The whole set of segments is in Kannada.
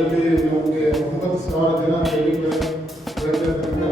ಇದರಲ್ಲಿ ನಮಗೆ ಒಂಬತ್ತು ಸಾವಿರ ಜನ ಬೆಳೆಗಳ ರೈತರ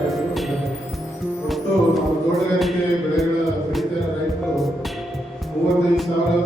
ಒಟ್ಟು ನಮ್ಮ ತೋಟಗಾರಿಕೆ ಬೆಳೆಗಳ ರೈತ ರೈತರು ಮೂವತ್ತೈದು ಸಾವಿರ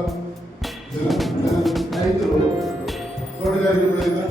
ಜನ ರೈತರು ತೋಟಗಾರಿಕೆ ಬೆಳೆಯಿಂದ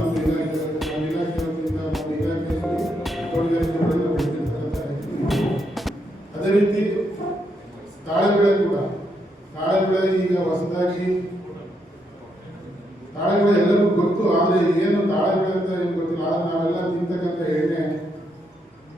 ತಾಳೆ ಎಲ್ಲರಿಗೂ ಗೊತ್ತು, ಆದರೆ ಏನು ತಾಳೆ ಬೆಳೆ ಅಂತ ಏನು ಗೊತ್ತಿಲ್ಲ. ಆದರೆ ನಾವೆಲ್ಲ ತಿಂತಕ್ಕಂಥ ಎಣ್ಣೆ,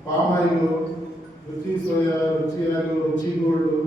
palm oil, Ruchi soya, Ruchi oil Ruchi gold,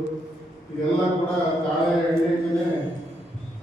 ಇದೆಲ್ಲ ಕೂಡ ತಾಳೆ ಎಣ್ಣೆಯಿಂದಲೇ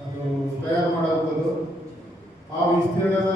ಅದು ತಯಾರು ಮಾಡುವಂಥದ್ದು. ಆ ವಿಸ್ತೀರ್ಣದ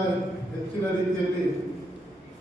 ಹೆಚ್ಚಿನ ರೀತಿಯಲ್ಲಿ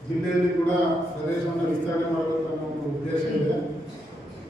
ಜಿಲ್ಲೆಯಲ್ಲಿ ಕೂಡ ಪ್ರದೇಶವನ್ನು ವಿಸ್ತರಣೆ ಮಾಡಬೇಕು ಅನ್ನೋ ಒಂದು ಉದ್ದೇಶ ಇದೆ.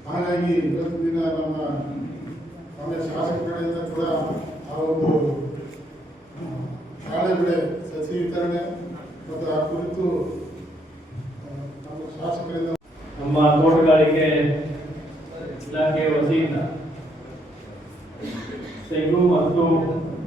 ಹಾಗಾಗಿ ಇವತ್ತು ದಿನ ನಮ್ಮ ನಮ್ಮ ಶಾಸಕ ಕಡೆಯಿಂದ ಕೂಡ ಆ ಒಂದು ಬೆಳೆ ಸಸಿ ವಿತರಣೆ ಮತ್ತು ಆ ಕುರಿತು ನಮ್ಮ ಶಾಸಕರಿಂದ ನಮ್ಮ ತೋಟಗಾರಿಕೆ ಇಲಾಖೆ ವತಿಯಿಂದ ತೆಂಗು ಮತ್ತು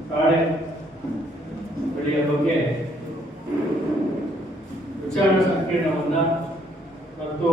ಕಾಡೆ ಬೆಳೆಯ ಬಗ್ಗೆ ವಿಚಾರಣಾ ಸಂಕೀರ್ಣವನ್ನ ಮತ್ತು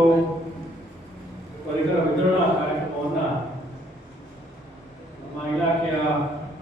ಪರಿಕರ ವಿತರಣಾ ಕಾರ್ಯಕ್ರಮವನ್ನ ನಮ್ಮ ಇಲಾಖೆಯ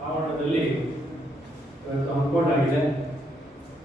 ಆವರಣದಲ್ಲಿ ಇವತ್ತು ಆಗಿದೆ.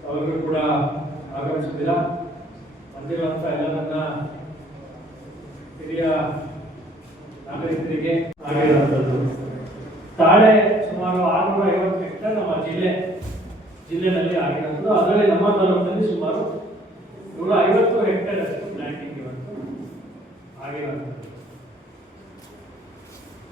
ತಾವೆಲ್ಲರೂ ಕೂಡ ಆಗಮಿಸಿದ್ದೀರಾ ಬಂದಿರುವಂತ ಎಲ್ಲರನ್ನ ಹಿರಿಯ ನಾಗರಿಕರಿಗೆ ಆಗಿರುವಂಥದ್ದು ತಾಳೆ ಸುಮಾರು ಆರುನೂರ ಐವತ್ತು ಹೆಕ್ಟರ್ ನಮ್ಮ ಜಿಲ್ಲೆ, ಜಿಲ್ಲೆನಲ್ಲಿ ಆಗಿರುವಂಥದ್ದು ಅದರಲ್ಲಿ ನಮ್ಮ ತಾಲೂಕಿನಲ್ಲಿ ಸುಮಾರು ನೂರ ಐವತ್ತು ಹೆಕ್ಟೇರ್ ಅಷ್ಟು ಪ್ಲಾಂಟಿಂಗ್ ಇವತ್ತು ಆಗಿರುವಂಥದ್ದು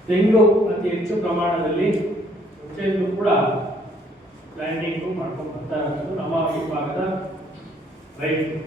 ತೆಂಗು ಅತಿ ಹೆಚ್ಚು ಪ್ರಮಾಣದಲ್ಲಿ ಮುಂಚೆಯಿಂದ ಕೂಡ ಪ್ಲಾಂಟಿಂಗು ಮಾಡ್ಕೊಂಡು ಬರ್ತಾ ಇರೋದು ನಮ್ಮ ಈ ಭಾಗದ ರೈತರು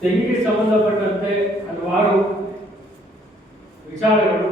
ತೆಂಗಿಗೆ ಸಂಬಂಧಪಟ್ಟಂತೆ ಹಲವಾರು ವಿಚಾರಗಳು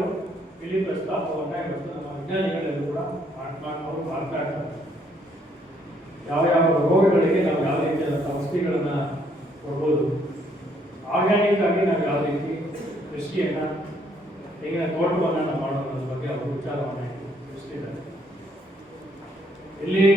ಇಲ್ಲಿ ಪ್ರಸ್ತಾಪವನ್ನು ಇವತ್ತು ನಮ್ಮ ವಿಜ್ಞಾನಿಗಳೆಲ್ಲರೂ ಕೂಡ ಅವರು ಮಾಡ್ತಾ ಇರ್ತಾರೆ ಯಾವ ಯಾವ ರೋಗಗಳಿಗೆ ನಾವು ಯಾವ ರೀತಿಯಾದಂಥ ಔಷಧಿಗಳನ್ನ ಕೊಡ್ಬೋದು. ಆರ್ಗ್ಯಾನಿಕ್ ಆಗಿ ನಾವು ಯಾವ ರೀತಿ ಕೃಷಿಯನ್ನು ತೆಂಗಿನ ತೋಟವನ್ನ ಮಾಡೋದ್ರ ಬಗ್ಗೆ ಅವರು ವಿಚಾರವನ್ನ ತಿಳಿಸ್ತಿದ್ದಾರೆ ಇಲ್ಲಿ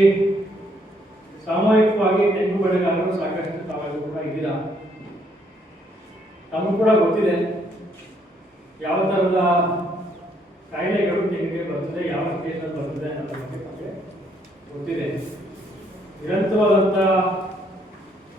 ಸಾಮೂಹಿಕವಾಗಿ ತೆಂಗು ಬೆಳೆಗಾರರು ಸಾಕಷ್ಟು ತಾವೆಲ್ಲರೂ ಕೂಡ ಇದ್ದೀರಾ? ನಮಗೂ ಕೂಡ ಗೊತ್ತಿದೆ. ಯಾವ ಥರದ ಕಾಯಿಲೆಗಳು ತೆಂಗಿಗೆ ಬರ್ತದೆ, ಯಾವ ಸ್ಟೇಜಲ್ಲಿ ಬರ್ತದೆ ಅನ್ನೋದ್ರ ಬಗ್ಗೆ ನಮಗೆ ಗೊತ್ತಿದೆ. ನಿರಂತರವಾದಂಥ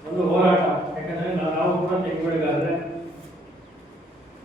ಒಂದು ಹೋರಾಟ, ಯಾಕಂದ್ರೆ ನಾವು ಕೂಡ ತೆಂಗು ಬೆಳೆಗಾರರೆ.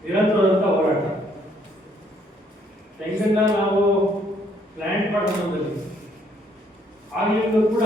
ನಿರಂತರವಾದಂಥ ಹೋರಾಟ. ತೆಂಗನ್ನ ನಾವು ಪ್ಲಾಂಟ್ ಮಾಡೋದ್ರಲ್ಲಿ ಆಗ್ಲಿಂದ ಕೂಡ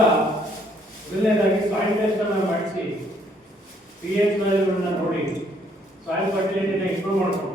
ಮೊದಲನೇದಾಗಿ ಸಾಯಿಲ್ ಟೆಸ್ಟ್ ಅನ್ನ ಮಾಡಿಸಿ ಪಿ ಎಚ್ ವ್ಯಾಲ್ಯೂಗಳನ್ನ ನೋಡಿ ಸಾಯಿಲ್ ಫರ್ಟಿಲಿಟಿನ ಇಂಪ್ರೂವ್ ಮಾಡ್ಕೊಂಡು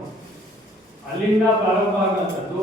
ಅಲ್ಲಿಂದ ಪ್ರಾರಂಭ ಆಗುವಂಥದ್ದು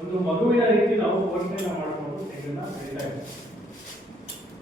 ಒಂದು ಮಗುವಿನ ರೀತಿ ನಾವು ಪೋಷಣೆಯನ್ನು ಮಾಡಿಕೊಂಡು ತೆಂಗನ್ನ ಬೆಳೀತಾ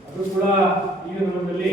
ಅದು ಕೂಡ ಈ ಸಂದರ್ಭದಲ್ಲಿ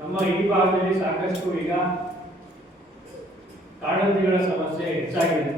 ನಮ್ಮ ಈ ಭಾಗದಲ್ಲಿ ಸಾಕಷ್ಟು ಈಗ ಕಾಡಂತಿಗಳ ಸಮಸ್ಯೆ ಹೆಚ್ಚಾಗಿದೆ.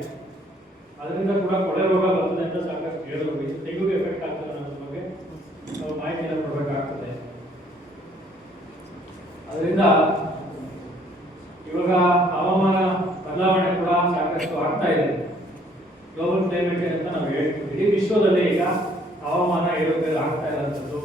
ಅದರಿಂದ ಕೂಡ ಕೊಳೆ ರೋಗ ಬರ್ತದೆ ಅಂತ ಸಾಕಷ್ಟು ಹೇಳಿದ್ರು ಇದು ತೆಂಗುಗೆ ಎಫೆಕ್ಟ್ ಆಗ್ತದೆ ಅನ್ನೋದ್ರ ಬಗ್ಗೆ ನಾವು ಮಾಹಿತಿಯನ್ನು ಕೊಡಬೇಕಾಗ್ತದೆ ಅದರಿಂದ ಇವಾಗ ಹವಾಮಾನ ಬದಲಾವಣೆ ಕೂಡ ಸಾಕಷ್ಟು ಆಗ್ತಾ ಇದೆ. ಗ್ಲೋಬಲ್ ಕ್ಲೈಮೇಟ್ ಅಂತ ನಾವು ಹೇಳ್ತೀವಿ. ಇಡೀ ವಿಶ್ವದಲ್ಲಿ ಈಗ ಹವಾಮಾನ ಏರುಪೇರು ಆಗ್ತಾ ಇರೋಂಥದ್ದು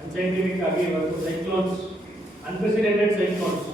ಅನ್ಸೈಂಟಿಫಿಕ್ ಆಗಿ ಇವತ್ತು ಸೈಕ್ಲೋನ್ಸ್ ಅನ್ಪ್ರೆಸಿಡೆಂಟೆಡ್ ಸೈಕ್ಲೋನ್ಸ್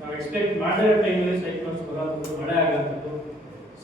ನಾವು ಎಕ್ಸ್ಪೆಕ್ಟ್ ಮಾಡಿರೋ ಟೈಮಲ್ಲಿ ಸೈಕ್ಲೋನ್ಸ್ ಬರೋದು ಮಳೆ ಆಗೋಂಥದ್ದು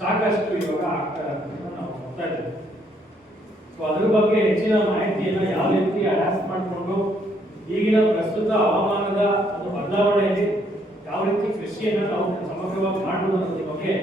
ಸಾಕಷ್ಟು ಇವಾಗ ಆಗ್ತಾ ಇರೋದನ್ನು ನಾವು ನೋಡ್ತಾ ಇದ್ದೇವೆ. ಸೊ ಅದ್ರ ಬಗ್ಗೆ ಹೆಚ್ಚಿನ ಮಾಹಿತಿಯನ್ನು ಯಾವ ರೀತಿ ಅಡ್ಯಾಪ್ಟ್ ಮಾಡಿಕೊಂಡು ಈಗಿನ ಪ್ರಸ್ತುತ ಹವಾಮಾನದ ಒಂದು ಬದಲಾವಣೆಯಲ್ಲಿ ರೀತಿ ಕೃಷಿಯನ್ನು ನಾವು ಸಮಗ್ರವಾಗಿ ಮಾಡುವುದರ ಬಗ್ಗೆ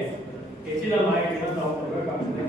ಹೆಚ್ಚಿನ ಮಾಹಿತಿಯನ್ನು ನಾವು ಕೊಡಬೇಕಾಗ್ತದೆ.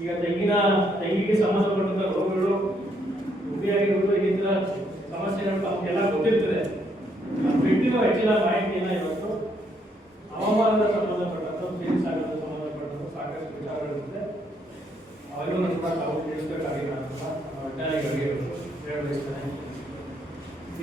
ಈಗ ತೆಂಗಿನ, ತೆಂಗಿಗೆ ಸಂಬಂಧಪಟ್ಟಂತ ರೋಗಗಳು ಉಪಯೋಗಿರುವುದು ಈ ಥರ ಸಮಸ್ಯೆಗಳು ನಮಗೆಲ್ಲ ಗೊತ್ತಿರ್ತದೆ. ಬಿಟ್ಟಿರುವ ಬಿಟ್ಟಿರೋ ಹೆಚ್ಚಿನ ಮಾಹಿತಿಯನ್ನು ಇವತ್ತು ಹವಾಮಾನದ ಸಂಬಂಧಪಟ್ಟಂತ ಚೇಂಜ್ ಸಾಗರದ ಸಂಬಂಧಪಟ್ಟಂತ ಸಾಕಷ್ಟು ವಿಚಾರಗಳಿರುತ್ತೆ ಅವೆಲ್ಲವೂ ಕೂಡ ತಾವು ತಿಳಿಸಬೇಕಾಗಿಲ್ಲ ಅಂತ ಹೇಳಬಯಸ್ತೇನೆ.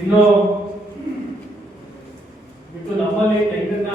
ಇನ್ನು ಬಿಟ್ಟು ನಮ್ಮಲ್ಲಿ ತೆಂಗನ್ನ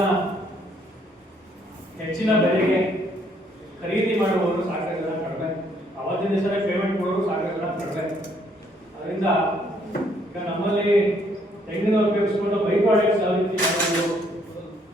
ಹೆಚ್ಚಿನ ಬೆಲೆಗೆ ಖರೀದಿ ಮಾಡುವವರು ಸಾಕಷ್ಟು ಜನ ಕಡಿಮೆ ಅವತ್ತಿನ ಸರಿ ಪೇಮೆಂಟ್ ಕೊಡೋರು ಜನ ಕಡಿಮೆ ಅದರಿಂದ ಈಗ ನಮ್ಮಲ್ಲಿ ತೆಂಗಿನ ಉಪಯೋಗಿಸಿಕೊಂಡು ಬೈ ಪ್ರಾಡಕ್ಟ್ಸ್ ಯಾವ ರೀತಿ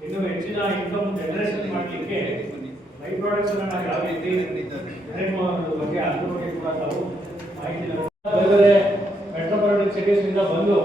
ಇನ್ನು ಹೆಚ್ಚಿನ ಇನ್ಕಮ್ ಜನರೇಷನ್ ಮಾಡಲಿಕ್ಕೆ ಬೈ ಪ್ರಾಡಕ್ಟ್ಸ್ ಅನ್ನು ನಾವು ಯಾವ ರೀತಿ ಜನರೇಟ್ ಮಾಡೋದ್ರ ಬಗ್ಗೆ ಅದ್ರ ಬಗ್ಗೆ ಕೂಡ ತಾವು ಮಾಹಿತಿ ಬೇರೆ ಮೆಟ್ರೋಪಾಲಿಟನ್ ಇಂದ ಬಂದು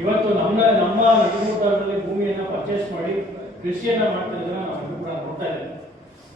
ಇವತ್ತು ನಮ್ಮ ನಮ್ಮ ನಗರದಲ್ಲಿ ಭೂಮಿಯನ್ನು ಪರ್ಚೇಸ್ ಮಾಡಿ ಕೃಷಿಯನ್ನ ಮಾಡ್ತಿರೋದನ್ನ ನಾವು ಕೂಡ ನೋಡ್ತಾ ಇದ್ದೇವೆ.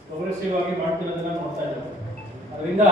ಪ್ರೋಗ್ರೆಸಿವ್ ಆಗಿ ಮಾಡ್ತಿರೋದನ್ನ ನೋಡ್ತಾ ಇದ್ದೇವೆ. ಅದರಿಂದ